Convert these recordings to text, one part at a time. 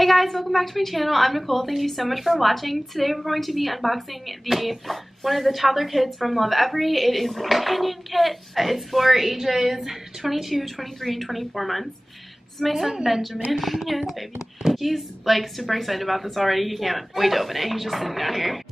Hey guys, welcome back to my channel. I'm Nicole. Thank you so much for watching. Today we're going to be unboxing the one of the toddler kits from Lovevery. It is the companion kit. It's for ages 22, 23, and 24 months. This is my son Benjamin. yes, baby. He's like super excited about this already. He can't wait to open it. He's just sitting down here.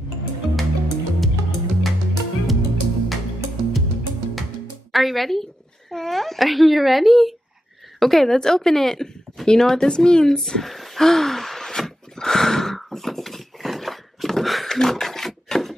Are you ready? Are you ready? Okay, let's open it. You know what this means.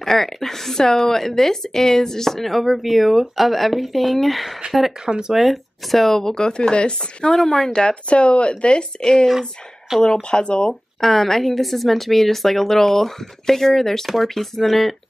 Alright, so this is just an overview of everything that it comes with. So we'll go through this a little more in depth. So this is a little puzzle. Um, I think this is meant to be just like a little bigger. There's four pieces in it.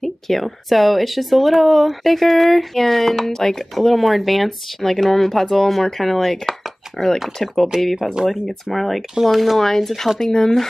Thank you. So it's just a little bigger and like a little more advanced, like a normal puzzle, more kind of like, or like a typical baby puzzle. I think it's more like along the lines of helping them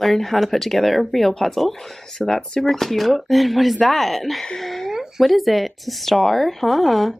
learn how to put together a real puzzle. So that's super cute. And what is that? What is it? It's a star? Huh.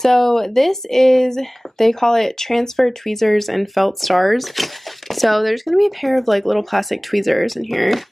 So this is, they call it transfer tweezers and felt stars. So there's going to be a pair of like little plastic tweezers in here.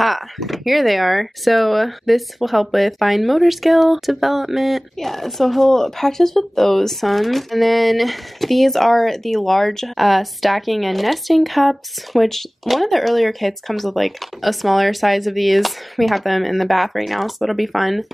Aha, here they are. So this will help with fine motor skill development. Yeah, so he'll practice with those some. And then these are the large uh, stacking and nesting cups, which one of the earlier kits comes with like a smaller size of these. We have them in the bath right now, so it'll be fun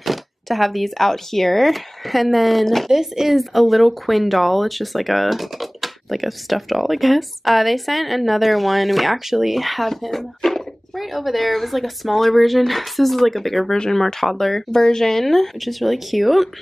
to have these out here. And then this is a little Quinn doll. It's just like a like a stuffed doll, I guess. Uh, they sent another one. We actually have him right over there. It was like a smaller version. This is like a bigger version more toddler version which is really cute.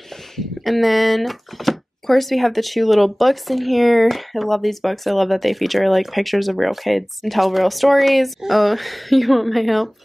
And then of course we have the two little books in here. I love these books. I love that they feature like pictures of real kids and tell real stories. Oh you want my help?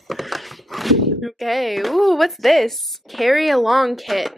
Okay. Ooh, what's this? Carry along kit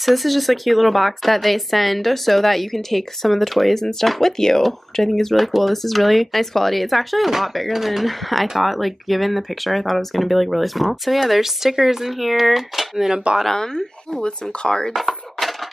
so this is just a cute little box that they send so that you can take some of the toys and stuff with you, which I think is really cool. This is really nice quality. It's actually a lot bigger than I thought, like given the picture, I thought it was to be like really small. So yeah, there's stickers in here and then a bottom with some cards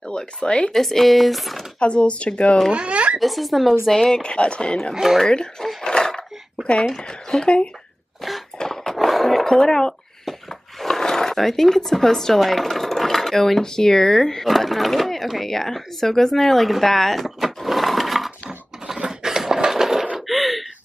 it looks like. This is Puzzles to Go. This is the mosaic button board. Okay, okay. All right, pull it out. So I think it's supposed to like go in here. Oh, the way. Okay, yeah. So it goes in there like that.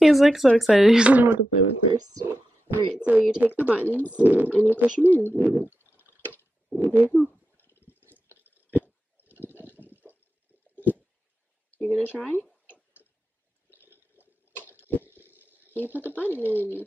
He's like so excited. He doesn't know what to play with first. Alright, so you take the buttons and you push them in. There you go. You gonna try? You put the button in.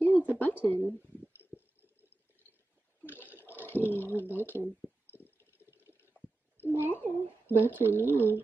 Yeah, it's a button. Yeah, button. No. Button,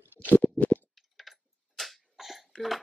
yeah.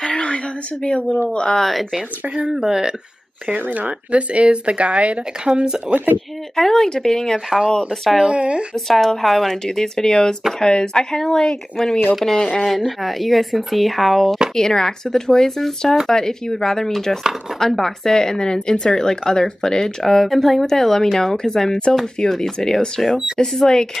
I don't know, I thought this would be a little uh, advanced for him, but Apparently not. This is the guide that comes with the kit. I kind of like debating of how the style, the style of how I want to do these videos because I kind of like when we open it and uh, you guys can see how he interacts with the toys and stuff. But if you would rather me just unbox it and then insert like other footage of him playing with it, let me know because I'm still have a few of these videos to do. This is like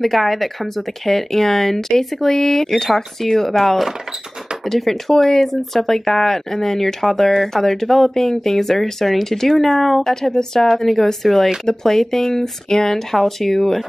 the guide that comes with the kit and basically it talks to you about the different toys and stuff like that. And then your toddler, how they're developing, things they're starting to do now, that type of stuff. And it goes through like the play things and how to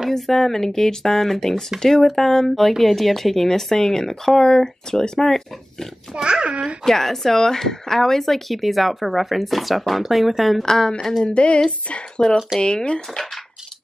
use them and engage them and things to do with them. I like the idea of taking this thing in the car. It's really smart. Yeah. Yeah, so I always like keep these out for reference and stuff while I'm playing with him. Um, and then this little thing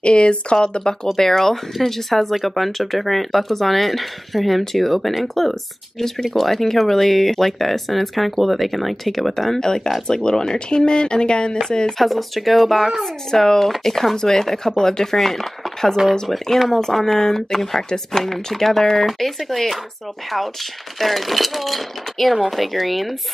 is called the buckle barrel. It just has like a bunch of different buckles on it for him to open and close, which is pretty cool. I think he'll really like this and it's kind of cool that they can like take it with them. I like that. It's like little entertainment. And again, this is Puzzles to Go box. So it comes with a couple of different puzzles with animals on them. They can practice putting them together. Basically, in this little pouch, there are these little animal figurines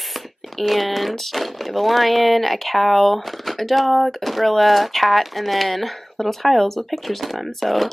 and you have a lion, a cow, a dog, a gorilla, a cat, and then little tiles with pictures of them. So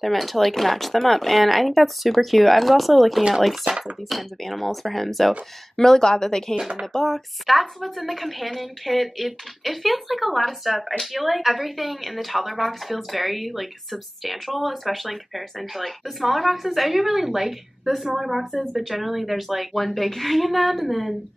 they're meant to like match them up. And I think that's super cute. I was also looking at like sets of these kinds of animals for him. So I'm really glad that they came in the box. That's what's in the companion kit. It, it feels like a lot of stuff. I feel like everything in the toddler box feels very like substantial, especially in comparison to like the smaller boxes. I do really like the smaller boxes, but generally there's like one big thing in them and then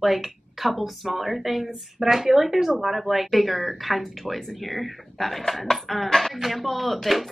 like couple smaller things but i feel like there's a lot of like bigger kinds of toys in here that makes sense. Um, for example this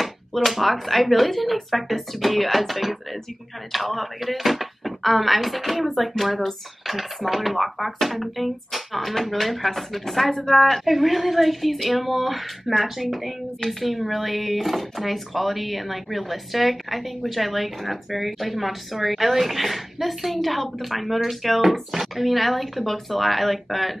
little box i really didn't expect this to be as big as it is. You can kind of tell how big it is um, I was thinking it was like more of those like smaller lockbox kind of things. I'm like really impressed with the size of that. I really like these animal matching things. These seem really nice quality and like realistic, I think, which I like and that's very like Montessori. I like this thing to help with the fine motor skills. I mean, I like the books a lot. I like that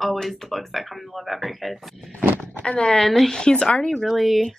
always the books that come to Lovevery kid. And then he's already really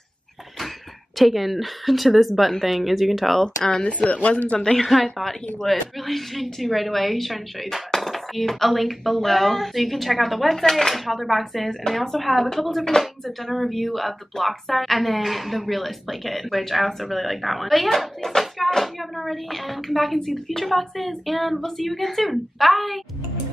taken to this button thing, as you can tell. Um, this wasn't something I thought he would really take to right away. He's trying to show you the. Leave a link below so you can check out the website, the toddler boxes, and they also have a couple different things. I've done a review of the block set and then the realist play kit, which I also really like that one. But yeah, please subscribe if you haven't already and come back and see the future boxes and we'll see you again soon. Bye!